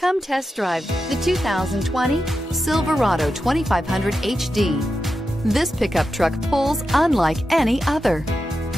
Come test drive the 2020 Silverado 2500 HD. This pickup truck pulls unlike any other.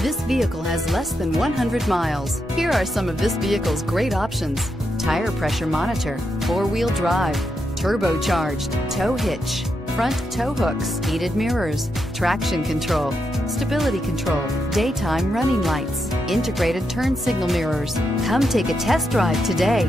This vehicle has less than 100 miles. Here are some of this vehicle's great options. Tire pressure monitor, four-wheel drive, turbocharged, tow hitch, front tow hooks, heated mirrors, traction control, stability control, daytime running lights, integrated turn signal mirrors. Come take a test drive today.